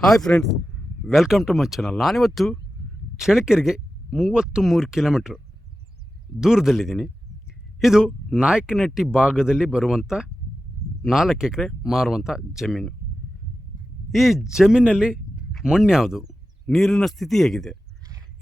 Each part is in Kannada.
Hi friends, welcome to my channel. ನಾನಿವತ್ತು ಚಳಕೆರೆಗೆ ಮೂವತ್ತು ಮೂರು ಕಿಲೋಮೀಟ್ರ್ ದೂರದಲ್ಲಿದ್ದೀನಿ. ಇದು ನಾಯಕನಟ್ಟಿ ಭಾಗದಲ್ಲಿ ಬರುವಂಥ ನಾಲ್ಕು ಎಕರೆ ಮಾರುವಂಥ ಜಮೀನು. ಈ ಜಮೀನಲ್ಲಿ ಮಣ್ಣು ಯಾವುದು? ನೀರಿನ ಸ್ಥಿತಿ ಹೇಗಿದೆ?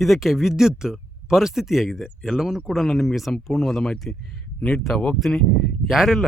ಇದಕ್ಕೆ ವಿದ್ಯುತ್ ಪರಿಸ್ಥಿತಿ ಹೇಗಿದೆ? ಎಲ್ಲವನ್ನು ಕೂಡ ನಾನು ನಿಮಗೆ ಸಂಪೂರ್ಣವಾದ ಮಾಹಿತಿ ನೀಡ್ತಾ ಹೋಗ್ತೀನಿ. ಯಾರೆಲ್ಲ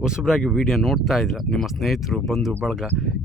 ಹೊಸಬ್ರಾಗಿ ವಿಡಿಯೋ ನೋಡ್ತಾ ಇದ್ರ ನಿಮ್ಮ ಸ್ನೇಹಿತರು, ಬಂಧು, ಬಳಗ,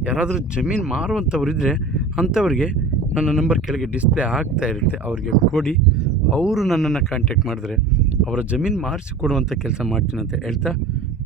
ಯಾರಾದರೂ ಜಮೀನು ಮಾರುವಂಥವ್ರಿದ್ದರೆ ಅಂಥವ್ರಿಗೆ ನನ್ನ ನಂಬರ್ ಕೆಳಗೆ ಡಿಸ್ಪ್ಲೇ ಆಗ್ತಾ ಇರುತ್ತೆ. ಅವ್ರಿಗೆ ಕೊಡಿ. ಅವರು ನನ್ನನ್ನು ಕಾಂಟ್ಯಾಕ್ಟ್ ಮಾಡಿದ್ರೆ ಅವರ ಜಮೀನು ಮಾರಿಸಿ ಕೊಡುವಂಥ ಕೆಲಸ ಮಾಡ್ತೀನಿ ಹೇಳ್ತಾ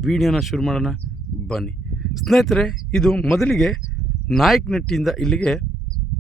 ವಿಡಿಯೋನ ಶುರು ಮಾಡೋಣ. ಬನ್ನಿ. ಸ್ನೇಹಿತರೆ, ಇದು ಮೊದಲಿಗೆ ನಾಯಕನಟ್ಟಿಯಿಂದ ಇಲ್ಲಿಗೆ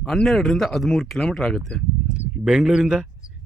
ಹನ್ನೆರಡರಿಂದ ಹದಿಮೂರು ಕಿಲೋಮೀಟ್ರ್ ಆಗುತ್ತೆ. ಬೆಂಗಳೂರಿಂದ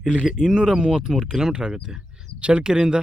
ಇಲ್ಲಿಗೆ ಇನ್ನೂರ ಮೂವತ್ತ್ಮೂರು ಕಿಲೋಮೀಟ್ರ್ ಆಗುತ್ತೆ. ಚಳ್ಳಕೆರೆಯಿಂದ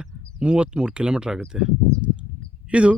ಮೂವತ್ತ್ಮೂರು ಕಿಲೋಮೀಟ್ರ್ ಆಗುತ್ತೆ. ಇದು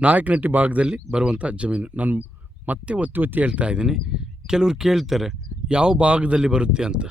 ನಾಯಕನಟ್ಟಿ ಭಾಗದಲ್ಲಿ ಬರುವಂಥ ಜಮೀನು. ನಾನು ಮತ್ತೆ ಒತ್ತಿ ಒತ್ತಿ ಹೇಳ್ತಾ ಇದ್ದೀನಿ. ಕೆಲವರು ಕೇಳ್ತಾರೆ, ಯಾವ ಭಾಗದಲ್ಲಿ ಬರುತ್ತೆ ಅಂತ.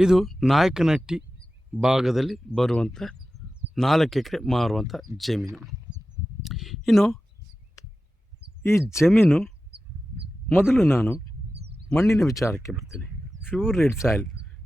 ಇದು ನಾಯಕನಟ್ಟಿ ಭಾಗದಲ್ಲಿ ಬರುವಂಥ ನಾಲ್ಕು ಎಕರೆ ಮಾರುವಂಥ ಜಮೀನು. ಇನ್ನು ಈ ಜಮೀನು ಮೊದಲು ನಾನು ಮಣ್ಣಿನ ವಿಚಾರಕ್ಕೆ ಬರ್ತೀನಿ. Pure red soil.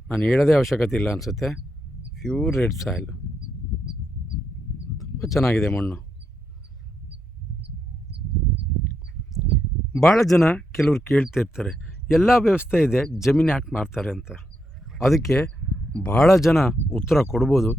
ನಾನು ಹೇಳೋದೇ ಅವಶ್ಯಕತೆ ಇಲ್ಲ ಅನಿಸುತ್ತೆ. Pure red soil. ತುಂಬ ಚೆನ್ನಾಗಿದೆ ಮಣ್ಣು. ಭಾಳ ಜನ ಕೆಲವ್ರು ಕೇಳ್ತಿರ್ತಾರೆ ಎಲ್ಲ ವ್ಯವಸ್ಥೆ ಇದೆ, ಜಮೀನು ಯಾಕೆ ಮಾರ್ತಾರೆ ಅಂತ? ಅದಕ್ಕೆ ಭಾಳ ಜನ ಉತ್ತರ ಕೊಡ್ಬೋದು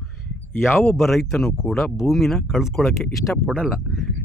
ಯಾವೊಬ್ಬ ರೈತನೂ ಕೂಡ ಭೂಮಿನ ಕಳೆದುಕೊಳ್ಳೋಕ್ಕೆ ಇಷ್ಟಪಡಲ್ಲ.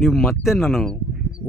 ನೀವು ಮತ್ತೆ ನಾನು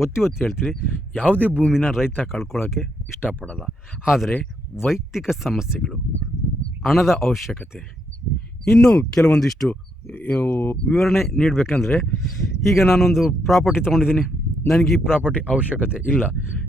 ಒತ್ತಿ ಒತ್ತಿ ಹೇಳ್ತೀನಿ, ಯಾವುದೇ ಭೂಮಿನ ರೈತ ಕಳ್ಕೊಳ್ಳೋಕ್ಕೆ ಇಷ್ಟಪಡಲ್ಲ. ಆದರೆ ವೈಯಕ್ತಿಕ ಸಮಸ್ಯೆಗಳು, ಹಣದ ಅವಶ್ಯಕತೆ. ಇನ್ನೂ ಕೆಲವೊಂದಿಷ್ಟು ವಿವರಣೆ ನೀಡಬೇಕಂದ್ರೆ, ಈಗ ನಾನೊಂದು ಪ್ರಾಪರ್ಟಿ ತೊಗೊಂಡಿದ್ದೀನಿ. ನನಗೆ ಈ ಪ್ರಾಪರ್ಟಿ ಅವಶ್ಯಕತೆ ಇಲ್ಲ.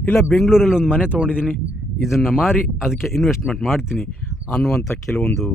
ಇಲ್ಲ, ಬೆಂಗಳೂರಲ್ಲಿ ಒಂದು ಮನೆ ತೊಗೊಂಡಿದ್ದೀನಿ. ಇದನ್ನು ಮಾರಿ ಅದಕ್ಕೆ ಇನ್ವೆಸ್ಟ್ಮೆಂಟ್ ಮಾಡ್ತೀನಿ ಅನ್ನುವಂಥ ಕೆಲವೊಂದು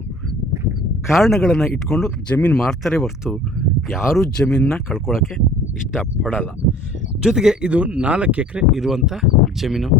ಕಾರಣಗಳನ್ನು ಇಟ್ಕೊಂಡು ಜಮೀನು ಮಾರ್ತಾರೆ ಹೊರತು ಯಾರೂ ಜಮೀನನ್ನ ಕಳ್ಕೊಳ್ಳೋಕ್ಕೆ ಇಷ್ಟಪಡಲ್ಲ. ಜೊತೆಗೆ ಇದು ನಾಲ್ಕು ಎಕರೆ ಇರುವಂಥ ಜಮೀನು.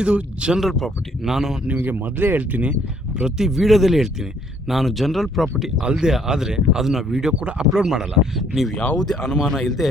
ಇದು ಜನರಲ್ ಪ್ರಾಪರ್ಟಿ. ನಾನು ನಿಮಗೆ ಮೊದಲೇ ಹೇಳ್ತೀನಿ, ಪ್ರತಿ ವೀಡಿಯೋದಲ್ಲಿ ಹೇಳ್ತೀನಿ, ನಾನು ಜನರಲ್ ಪ್ರಾಪರ್ಟಿ ಅಲ್ಲದೆ ಆದರೆ ಅದನ್ನು ವೀಡಿಯೋ ಕೂಡ ಅಪ್ಲೋಡ್ ಮಾಡಲ್ಲ. ನೀವು ಯಾವುದೇ ಅನುಮಾನ ಇಲ್ಲದೆ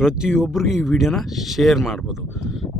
ಪ್ರತಿಯೊಬ್ಬರಿಗೂ ಈ ವಿಡಿಯೋನ ಶೇರ್ ಮಾಡ್ಬೋದು.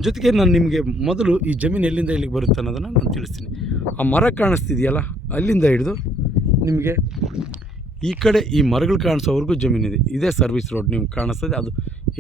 ಜೊತೆಗೆ ನಾನು ನಿಮಗೆ ಮೊದಲು ಈ ಜಮೀನು ಎಲ್ಲಿಂದ ಇಲ್ಲಿಗೆ ಬರುತ್ತೆ ಅನ್ನೋದನ್ನು ನಾನು ತಿಳಿಸ್ತೀನಿ. ಆ ಮರ ಕಾಣಿಸ್ತಿದೆಯಲ್ಲ, ಅಲ್ಲಿಂದ ಹಿಡಿದು ನಿಮಗೆ ಈ ಕಡೆ ಈ ಮರಗಳು ಕಾಣಿಸೋವರೆಗೂ ಜಮೀನಿದೆ ಇದೇ. ಸರ್ವಿಸ್ ರೋಡ್ ನಿಮ್ಗೆ ಕಾಣಿಸ್ತದೆ. ಅದು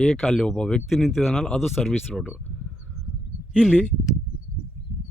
ಏಕ ಅಲ್ಲಿ ಒಬ್ಬ ವ್ಯಕ್ತಿ ನಿಂತಿದ್ದಾನಲ್ಲ, ಅದು ಸರ್ವಿಸ್ ರೋಡು. ಇಲ್ಲಿ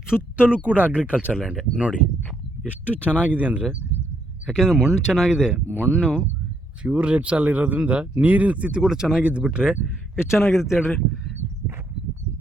ಸುತ್ತಲೂ ಕೂಡ ಅಗ್ರಿಕಲ್ಚರ್ ಲ್ಯಾಂಡೆ ನೋಡಿ, ಎಷ್ಟು ಚೆನ್ನಾಗಿದೆ ಅಂದರೆ, ಯಾಕೆಂದರೆ ಮಣ್ಣು ಚೆನ್ನಾಗಿದೆ. ಮಣ್ಣು ಪ್ಯೂರ್ ರೆಡ್ ಇರೋದ್ರಿಂದ ನೀರಿನ ಸ್ಥಿತಿ ಕೂಡ ಚೆನ್ನಾಗಿದ್ದು ಬಿಟ್ಟರೆ ಎಷ್ಟು ಚೆನ್ನಾಗಿರುತ್ತೆ ಹೇಳ್ರಿ?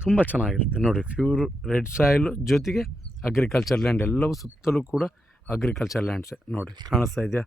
ತುಂಬ ಚೆನ್ನಾಗಿರುತ್ತೆ ನೋಡಿ ಪ್ಯೂರ್ ರೆಡ್ ಸಾಯಿಲು ಜೊತೆಗೆ ಅಗ್ರಿಕಲ್ಚರ್ ಲ್ಯಾಂಡ್ ಎಲ್ಲವೂ ಸುತ್ತಲೂ ಕೂಡ ಅಗ್ರಿಕಲ್ಚರ್ ಲ್ಯಾಂಡ್ಸೆ ನೋಡಿ ಕಾಣಿಸ್ತಾ ಇದೆಯಾ?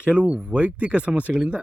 ಕೆಲವು ವೈಯಕ್ತಿಕ ಸಮಸ್ಯೆಗಳಿಂದ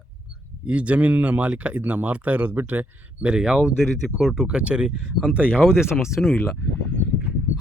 ಈ ಜಮೀನಿನ ಮಾಲೀಕ ಇದನ್ನ ಮಾರ್ತಾ ಇರೋದು ಬಿಟ್ಟರೆ ಬೇರೆ ಯಾವುದೇ ರೀತಿ ಕೋರ್ಟು ಕಚೇರಿ ಅಂತ ಯಾವುದೇ ಸಮಸ್ಯೆನೂ ಇಲ್ಲ.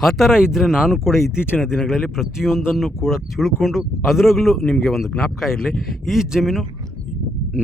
ಆ ಥರ ಇದ್ದರೆ ನಾನು ಕೂಡ ಇತ್ತೀಚಿನ ದಿನಗಳಲ್ಲಿ ಪ್ರತಿಯೊಂದನ್ನು ಕೂಡ ತಿಳ್ಕೊಂಡು ಅದರಲ್ಲೂ ನಿಮಗೆ ಒಂದು ಜ್ಞಾಪಕ ಇರಲಿ. ಈ ಜಮೀನು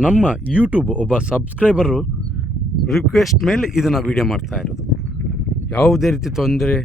ನಮ್ಮ ಯೂಟ್ಯೂಬ್ ಒಬ್ಬ ಸಬ್ಸ್ಕ್ರೈಬರು ರಿಕ್ವೆಸ್ಟ್ ಮೇಲೆ ಇದನ್ನು ವೀಡಿಯೋ ಮಾಡ್ತಾ ಇರೋದು. ಯಾವುದೇ ರೀತಿ ತೊಂದರೆ,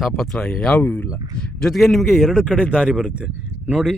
ತಾಪತ್ರಾಯ ಯಾವುವೂ ಇಲ್ಲ. ಜೊತೆಗೆ ನಿಮಗೆ ಎರಡು ಕಡೆ ದಾರಿ ಬರುತ್ತೆ. ನೋಡಿ,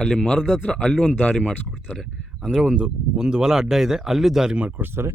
ಅಲ್ಲಿ ಮರದ ಹತ್ರ ಅಲ್ಲಿ ಒಂದು ದಾರಿ ಮಾಡಿಸ್ಕೊಡ್ತಾರೆ. ಅಂದರೆ ಒಂದು ಒಂದು ಹೊಲ ಅಡ್ಡ ಇದೆ, ಅಲ್ಲಿ ದಾರಿ ಮಾಡಿಕೊಡ್ತಾರೆ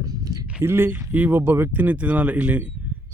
ಇಲ್ಲಿ ಈ ಒಬ್ಬ ವ್ಯಕ್ತಿ ನಿಂತಿದ್ದಾನಲ್ಲ ಇಲ್ಲಿ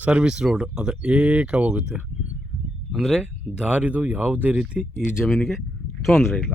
ಸರ್ವಿಸ್ ರೋಡ್ ಅದು ಏಕ ಹೋಗುತ್ತೆ. ಅಂದರೆ ದಾರಿದು ಯಾವುದೇ ರೀತಿ ಈ ಜಮೀನಿಗೆ ತೊಂದರೆ ಇಲ್ಲ.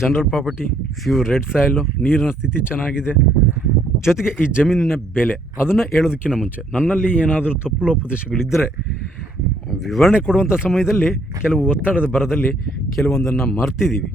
General property pure red soil ನೀರಿನ ಸ್ಥಿತಿ ಚೆನ್ನಾಗಿದೆ. ಜೊತೆಗೆ ಈ ಜಮೀನಿನ ಬೆಲೆ, ಅದನ್ನು ಹೇಳೋದಕ್ಕಿಂತ ಮುಂಚೆ, ನನ್ನಲ್ಲಿ ಏನಾದರೂ ತಪ್ಪು ಲೋಪದೇಶಗಳಿದ್ದರೆ ವಿವರಣೆ ಕೊಡುವಂಥ ಸಮಯದಲ್ಲಿ ಕೆಲವು ಒತ್ತಡದ ಬರದಲ್ಲಿ ಕೆಲವೊಂದನ್ನು ಮರ್ತಿದ್ದೀವಿ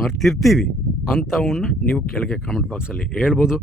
ಮರ್ತಿರ್ತೀವಿ ಅಂಥವನ್ನ ನೀವು ಕೆಳಗೆ ಕಾಮೆಂಟ್ ಬಾಕ್ಸಲ್ಲಿ ಹೇಳ್ಬೋದು.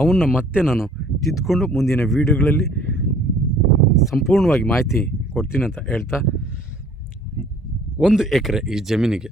ಅವನ್ನ ಮತ್ತೆ ನಾನು ತಿದ್ದುಕೊಂಡು ಮುಂದಿನ ವೀಡಿಯೋಗಳಲ್ಲಿ ಸಂಪೂರ್ಣವಾಗಿ ಮಾಹಿತಿ ಕೊಡ್ತೀನಿ ಅಂತ ಹೇಳ್ತಾ ಒಂದು ಎಕರೆ ಈ ಜಮೀನಿಗೆ.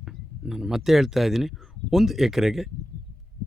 ನಾನು ಮತ್ತೆ ಹೇಳ್ತಾ ಇದ್ದೀನಿ, ಒಂದು ಎಕರೆಗೆ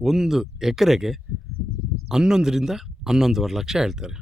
ಒಂದು ಎಕರೆಗೆ ಹನ್ನೊಂದರಿಂದ ಹನ್ನೊಂದುವರೆ ಲಕ್ಷ ಹೇಳ್ತಾರೆ.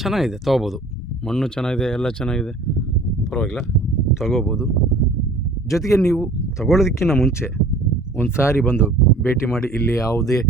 ಚೆನ್ನಾಗಿದೆ, ತೊಗೋಬೋದು. ಮಣ್ಣು ಚೆನ್ನಾಗಿದೆ, ಎಲ್ಲ ಚೆನ್ನಾಗಿದೆ. ಪರವಾಗಿಲ್ಲ, ತಗೋಬೋದು. ಜೊತೆಗೆ ನೀವು ತಗೊಳ್ಳೋದಕ್ಕಿಂತ ಮುಂಚೆ ಒಂದು ಸಾರಿ ಬಂದು ಭೇಟಿ ಮಾಡಿ ಇಲ್ಲಿ ಯಾವುದೇ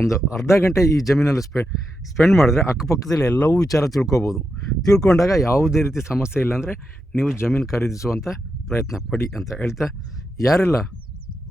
ಒಂದು ಅರ್ಧ ಗಂಟೆ ಈ ಜಮೀನಲ್ಲಿ ಸ್ಪೆ, ಸ್ಪೆಂಡ್ ಮಾಡಿದ್ರೆ ಅಕ್ಕಪಕ್ಕದಲ್ಲಿ ಎಲ್ಲವೂ ವಿಚಾರ ತಿಳ್ಕೊಬೋದು. ತಿಳ್ಕೊಂಡಾಗ ಯಾವುದೇ ರೀತಿ ಸಮಸ್ಯೆ ಇಲ್ಲಾಂದರೆ ನೀವು ಜಮೀನು ಖರೀದಿಸುವಂಥ ಪ್ರಯತ್ನ ಪಡಿ ಅಂತ ಹೇಳ್ತಾ ಯಾರೆಲ್ಲ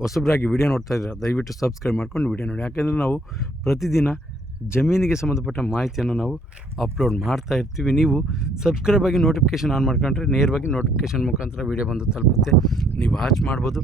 ಹೊಸಬ್ರಾಗಿ ವಿಡಿಯೋ ನೋಡ್ತಾ ಇದ್ದೀರಾ, ದಯವಿಟ್ಟು ಸಬ್ಸ್ಕ್ರೈಬ್ ಮಾಡ್ಕೊಂಡು ವಿಡಿಯೋ ನೋಡಿ. ಯಾಕೆಂದರೆ ನಾವು ಪ್ರತಿದಿನ ಜಮೀನಿಗೆ ಸಂಬಂಧಪಟ್ಟ ಮಾಹಿತಿಯನ್ನು ನಾವು ಅಪ್ಲೋಡ್ ಮಾಡ್ತಾ ಇರ್ತೀವಿ. ನೀವು ಸಬ್ಸ್ಕ್ರೈಬ್ ಆಗಿ ನೋಟಿಫಿಕೇಷನ್ ಆನ್ ಮಾಡ್ಕೊಂಡ್ರೆ ನೇರವಾಗಿ ನೋಟಿಫಿಕೇಷನ್ ಮುಖಾಂತರ ವೀಡಿಯೋ ಬಂದು ತಲುಪುತ್ತೆ. ನೀವು ವಾಚ್ ಮಾಡ್ಬೋದು.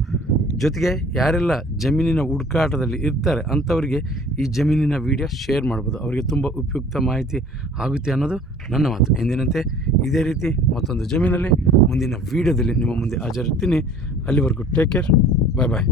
ಜೊತೆಗೆ ಯಾರೆಲ್ಲ ಜಮೀನಿನ ಹುಡುಕಾಟದಲ್ಲಿ ಇರ್ತಾರೆ ಅಂಥವರಿಗೆ ಈ ಜಮೀನಿನ ವಿಡಿಯೋ ಶೇರ್ ಮಾಡ್ಬೋದು. ಅವರಿಗೆ ತುಂಬ ಉಪಯುಕ್ತ ಮಾಹಿತಿ ಆಗುತ್ತೆ ಅನ್ನೋದು ನನ್ನ ಮಾತು. ಎಂದಿನಂತೆ ಇದೇ ರೀತಿ ಮತ್ತೊಂದು ಜಮೀನಲ್ಲಿ ಮುಂದಿನ ವೀಡಿಯೋದಲ್ಲಿ ನಿಮ್ಮ ಮುಂದೆ ಹಾಜರಿರ್ತೀನಿ. ಅಲ್ಲಿವರೆಗೂ ಟೇಕ್ ಕೇರ್ ಬಾಯ್ ಬಾಯ್